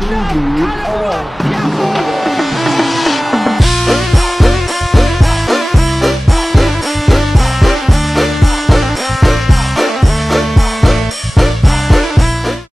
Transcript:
这个鱼漂